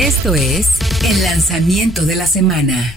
Esto es el lanzamiento de la semana.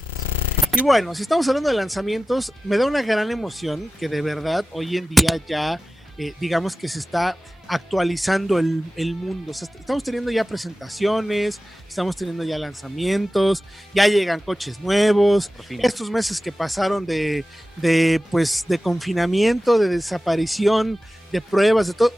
Y bueno, si estamos hablando de lanzamientos, me da una gran emoción que de verdad hoy en día ya, eh, digamos que se está actualizando el, mundo. estamos teniendo ya presentaciones, estamos teniendo ya lanzamientos, ya llegan coches nuevos. Estos meses que pasaron de, de, pues, de confinamiento, de desaparición, de pruebas, de todo,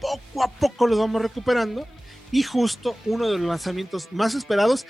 poco a poco los vamos recuperando. Y justo uno de los lanzamientos más esperados,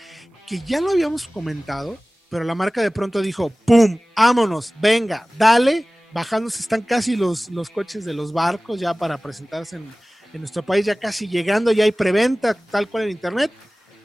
que ya lo habíamos comentado, pero la marca de pronto dijo, ¡pum! ¡Vámonos! Venga, dale. Bajándose están casi los, los coches de los barcos ya para presentarse en, nuestro país, ya casi llegando, ya hay preventa tal cual en internet.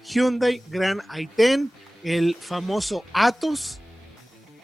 Hyundai Grand i10, el famoso Atos,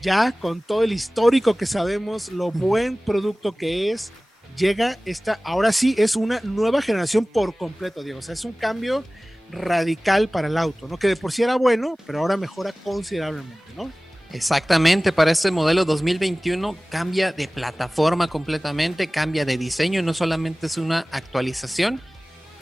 ya con todo el histórico que sabemos, lo buen producto que es, llega esta, ahora sí es una nueva generación por completo, Diego. O sea, es un cambio radical para el auto, ¿no? Que de por sí era bueno, pero ahora mejora considerablemente, ¿no? Exactamente, para este modelo 2021 cambia de plataforma completamente, cambia de diseño, no solamente es una actualización.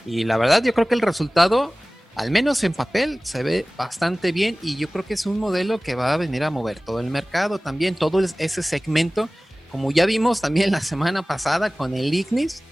Y la verdad yo creo que el resultado, al menos en papel, se ve bastante bien y yo creo que es un modelo que va a venir a mover todo el mercado también, todo ese segmento, como ya vimos también la semana pasada con el Ignis,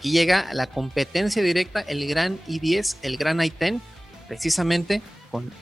Aquí llega la competencia directa, el Gran i10, el Gran i10, precisamente con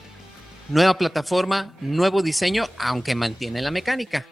nueva plataforma, nuevo diseño, aunque mantiene la mecánica.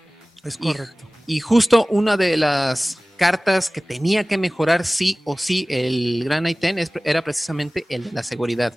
Es correcto. Y, justo una de las cartas que tenía que mejorar sí o sí el Gran i10 era precisamente el de la seguridad,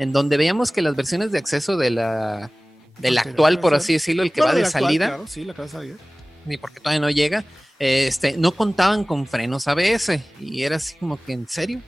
en donde veíamos que las versiones de acceso de la del actual, por así decirlo, el que va de salida, sí, la de ni porque todavía no llega, este, no contaban con frenos ABS y era así como que en serio,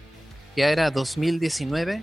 ya era 2019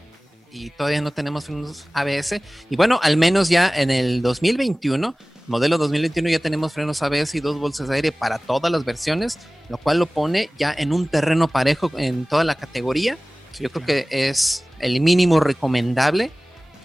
y todavía no tenemos frenos ABS y bueno, al menos ya en el 2021 modelo 2021 ya tenemos frenos ABS y dos bolsas de aire para todas las versiones, lo cual lo pone ya en un terreno parejo en toda la categoría. Yo creo que es el mínimo recomendable.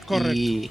Correcto. Y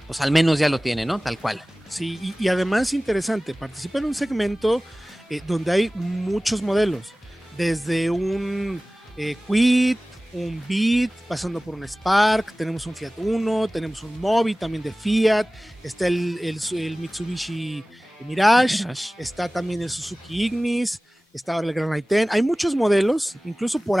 pues al menos ya lo tiene, ¿no? Tal cual. Sí, y, y además interesante, participa en un segmento eh, donde hay muchos modelos, desde un eh, Quid, un Beat, pasando por un Spark, tenemos un Fiat Uno, tenemos un Mobi también de Fiat, está el, el, Mitsubishi Mirage, está también el Suzuki Ignis, está ahora el Grand i10, hay muchos modelos, incluso por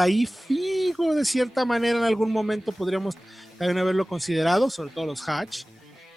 ahí fijo de cierta manera en algún momento podríamos también haberlo considerado, sobre todo los hatch.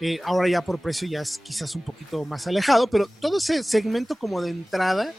Eh, ahora ya por precio ya es quizás un poquito más alejado, pero todo ese segmento como de entrada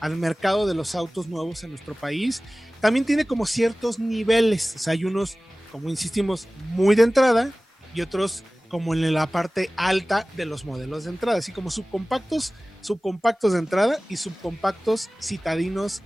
al mercado de los autos nuevos en nuestro país también tiene como ciertos niveles. O sea, hay unos, como insistimos, muy de entrada y otros como en la parte alta de los modelos de entrada, así como subcompactos, subcompactos de entrada y subcompactos citadinos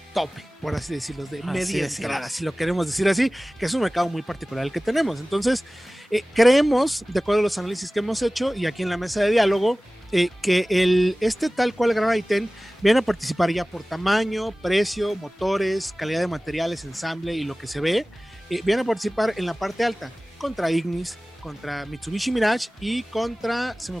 tope, por así decirlo, de media entrada, si lo queremos decir así, que es un mercado muy particular el que tenemos. Entonces, eh, creemos, de acuerdo a los análisis que hemos hecho y aquí en la mesa de diálogo, eh, que el, este tal cual Gran i10 viene a participar ya por tamaño, precio, motores, calidad de materiales, ensamble y lo que se ve, eh, viene a participar en la parte alta contra Ignis, contra Mitsubishi Mirage y contra, se me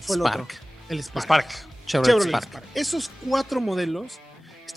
fue el otro, el Spark. Spark. Esos cuatro modelos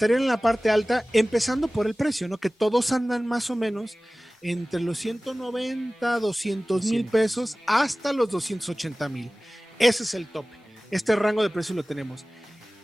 estarían en la parte alta, empezando por el precio, ¿no? Que todos andan más o menos entre los 190, 200 mil pesos hasta los 280 mil. Ese es el tope. Este rango de precio lo tenemos.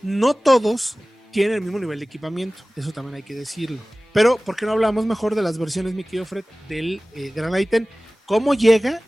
No todos tienen el mismo nivel de equipamiento, eso también hay que decirlo. Pero, ¿por qué no hablamos mejor de las versiones, Mickey Fred, del eh, Gran Item? ¿Cómo llega?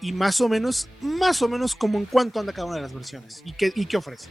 Y más o menos, más o menos, como en cuánto anda cada una de las versiones. ¿Y qué, y qué ofrece?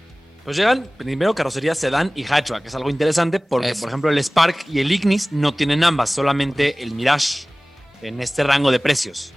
Pues llegan primero carrocería sedán y hatchback, que es algo interesante porque, por ejemplo, el Spark y el Ignis no tienen ambas, solamente el Mirage en este rango de precios.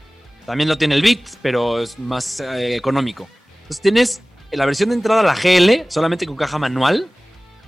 También lo tiene el Beat, pero es más eh, económico. Entonces tienes la versión de entrada, la GL, solamente con caja manual,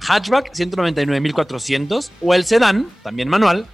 hatchback 199.400 o el sedán, también manual,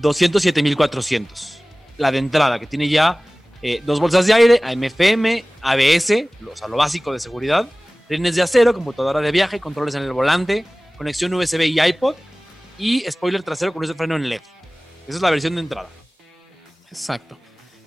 207.400. La de entrada, que tiene ya eh, dos bolsas de aire, AMFM, ABS, o sea, lo básico de seguridad, rines de acero, computadora de viaje, controles en el volante, conexión USB y iPod y spoiler trasero con ese freno en LED. Esa es la versión de entrada. Exacto.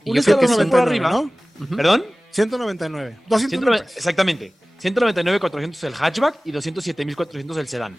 Y yo creo que es por arriba, ¿no? ¿Perdón? 199. 299. Exactamente. 199.400 el hatchback y 207.400 el sedán.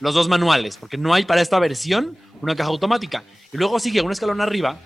Los dos manuales, porque no hay para esta versión una caja automática. Y luego sigue un escalón arriba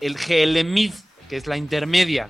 el GL Mid, que es la intermedia,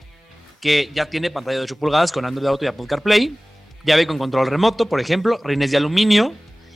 que ya tiene pantalla de 8 pulgadas con Android Auto y Apple CarPlay, llave con control remoto, por ejemplo, rines de aluminio,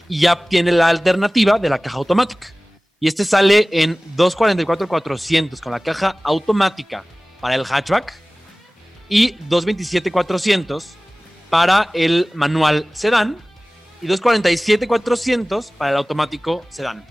y ya tiene la alternativa de la caja automática. Y este sale en 244-400 con la caja automática para el hatchback y 227-400 para el manual sedán y 247-400 para el automático sedán.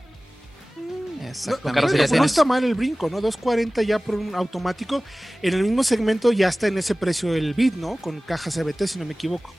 No, no, está mal el brinco, ¿no? 240 ya por un automático. En el mismo segmento ya está en ese precio el bit, ¿no? Con caja CBT, si no me equivoco.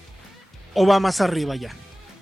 ¿O va más arriba ya?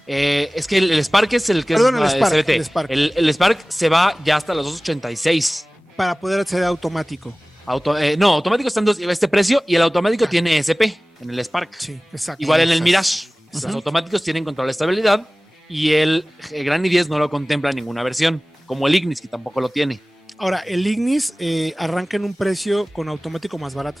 Eh, es que el, Spark es el que es el Spark, CBT. el Spark. El, Spark se va ya hasta los 286. Para poder acceder a automático. Auto, eh, no, automático está en dos, este precio y el automático tiene SP en el Spark. Sí, exacto. Igual en el Exacto. Mirage. Los automáticos tienen control de estabilidad y el, el Gran i10 no lo contempla en ninguna versión, como el Ignis, que tampoco lo tiene. Ahora, el Ignis eh, arranca en un precio con automático más barato,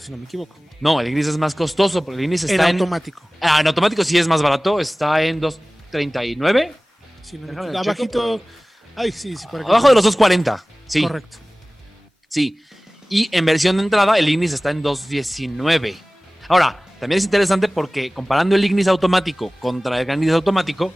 si no me equivoco. No, el Ignis es más costoso, porque el Ignis está en. automático. Ah, en automático sí es más barato, está en 239. Si no me Abajito. Ay, sí, sí, por aquí. Abajo de los 240. Sí, Correcto. sí. Y en versión de entrada, el Ignis está en 219. Ahora, también es interesante porque comparando el Ignis automático contra el Gran i10 automático,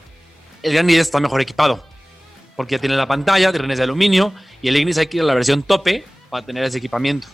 el Gran i10 está mejor equipado. Porque ya tiene la pantalla, tiene de aluminio y el Ignis hay que ir a la versión tope para tener ese equipamiento.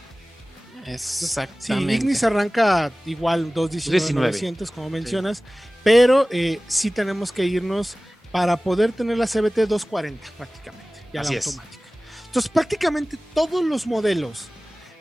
Sí, Exactamente. Ignis arranca igual 219, 19. 900, como mencionas, pero eh, sí tenemos que irnos para poder tener la CBT 240 prácticamente, ya Así la es. automática. Entonces, prácticamente todos los modelos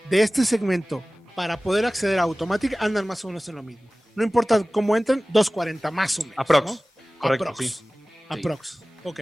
de este segmento para poder acceder a automática andan más o menos en lo mismo. No importa cómo entren, 240 más o menos. Aprox. ¿no? Correcto, Aprox. sí. Aprox. Ok.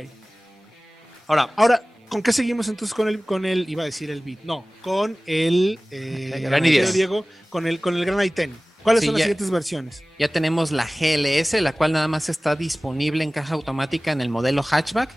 Ahora, Ahora, ¿con qué seguimos entonces con el, con el, iba a decir el bit, no, con el, eh, Gran i10. Diego, con el, con el Gran i10. ¿Cuáles Sí, son las ya- siguientes versiones? Ya tenemos la GLS, la cual nada más está disponible en caja automática en el modelo hatchback,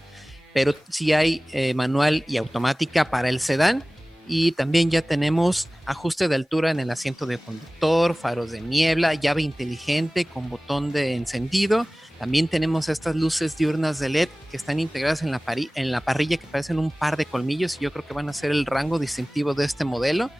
pero sí hay eh, manual y automática para el sedán. Y también ya tenemos ajuste de altura en el asiento de conductor, faros de niebla, llave inteligente con botón de encendido. También tenemos estas luces diurnas de LED que están integradas en la, en la parrilla que parecen un par de colmillos y yo creo que van a ser el rango distintivo de este modelo.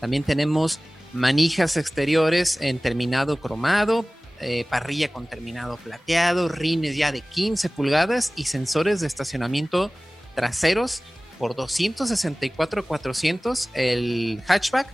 También tenemos manijas exteriores en terminado cromado, eh, parrilla con terminado plateado, rines ya de 15 pulgadas y sensores de estacionamiento traseros por 264-400 el hatchback,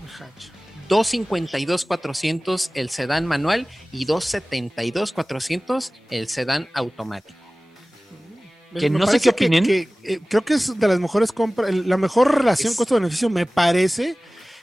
252-400 el sedán manual y 272-400 el sedán automático. Que no sé qué opinen. que, eh, creo que es de las mejores compras, el- la mejor relación Es- costo-beneficio me parece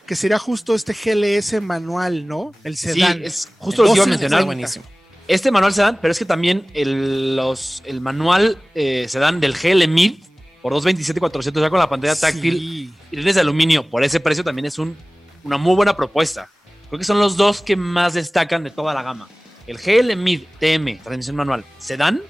que sería justo este GLS manual, ¿no? El sí, sedán. es justo lo que iba a 12, mencionar. buenísimo. Este manual sedán, pero es que también el, los, el manual eh, sedán del GL Mid por 227-400 ya con la pantalla táctil Sí. y lentes de aluminio por ese precio también es un, una muy buena propuesta. Creo que son los dos que más destacan de toda la gama. El GL Mid TM, transmisión manual sedán,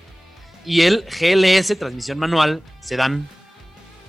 y el GLS, transmisión manual sedán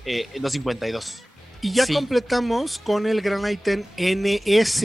eh, en 252. Y ya Sí. completamos con el Granite NS,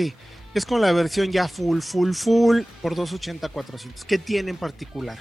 que es con la versión ya full, full, full por 280-400. ¿Qué tiene en particular?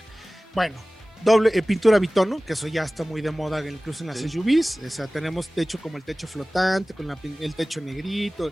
Bueno, doble eh, pintura bitono, que eso ya está muy de moda incluso en las Sí. SUVs. O sea, tenemos techo como el techo flotante, con la el techo negrito.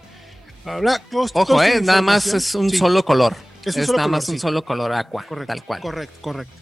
Bla, bla. Cost- Ojo, de eh, nada más es un Sí, solo color. Es Es, solo nada color, más un solo color aqua, Correcto, tal cual. Correcto, correcto.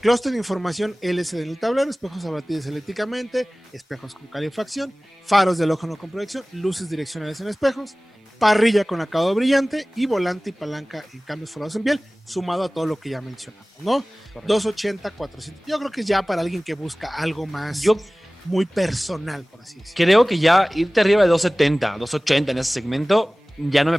Clúster de información LCD en el tablero, espejos abatidos eléctricamente, espejos con calefacción, faros del ojo no con proyección, luces direccionales en espejos, parrilla con acabado brillante y volante y palanca en cambios forrados en piel, sumado a todo lo que ya mencionamos, ¿no? 280, 400. Yo creo que es ya para alguien que busca algo más Yo muy personal, por así decirlo. creo que ya irte arriba de 270, 280 en ese segmento ya no me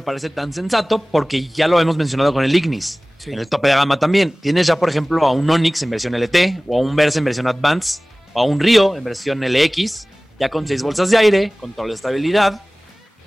parece tan sensato porque ya lo hemos mencionado con el Ignis. Sí. En el tope de gama también. Tienes ya, por ejemplo, a un Onix en versión LT, o a un Versa en versión Advance, o a un Rio en versión LX, ya con seis bolsas de aire, control de estabilidad,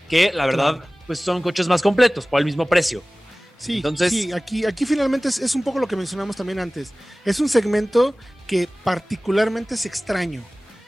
que la verdad. Pues son coches más completos por el mismo precio. Sí, Entonces- sí, aquí, aquí finalmente es, es un poco lo que mencionamos también antes. Es un segmento que particularmente es extraño,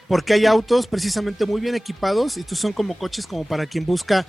porque hay autos precisamente muy bien equipados y estos son como coches como para quien busca,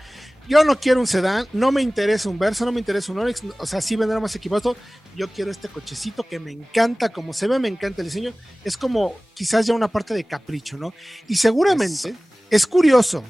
yo no quiero un sedán, no me interesa un Versa, no me interesa un Onix, o sea, sí vendrá más equipado, yo quiero este cochecito que me encanta, como se ve, me encanta el diseño, es como quizás ya una parte de capricho, ¿no? Y seguramente es curioso,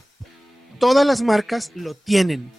todas las marcas lo tienen.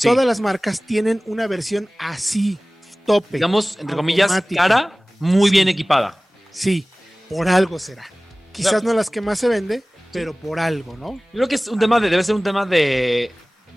todas las marcas tienen una versión así, tope. Digamos, entre comillas, cara, muy bien equipada. Sí, por algo será. Quizás no las que más se vende, pero por algo, ¿no? Yo creo que es un tema de, debe ser un tema de,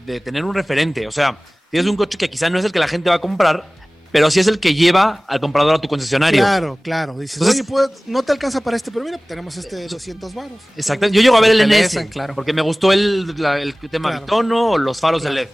de tener un referente. O sea, tienes un coche que quizás no es el que la gente va a comprar, pero sí es el que lleva al comprador a tu concesionario. Claro, claro. Dices, oye, no te alcanza para este, pero mira, tenemos este de 200 baros. Exacto. Yo llego a ver el NS, claro. porque me gustó el, el tema bitono o los faros de LED.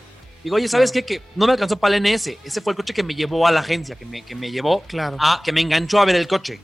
Digo, oye, ¿sabes qué? Que no me alcanzó para el NS. Ese fue el coche que me llevó a la agencia, que me, que me llevó claro. a, que me enganchó a ver el coche.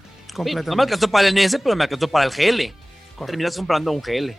No me alcanzó para el NS, pero me alcanzó para el GL. Terminas comprando un GL.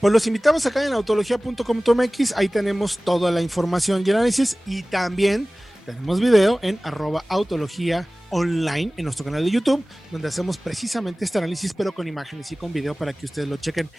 Pues los invitamos acá en autología.com.mx, ahí tenemos toda la información y análisis y también tenemos video en arroba autología online en nuestro canal de YouTube, donde hacemos precisamente este análisis, pero con imágenes y con video para que ustedes lo chequen.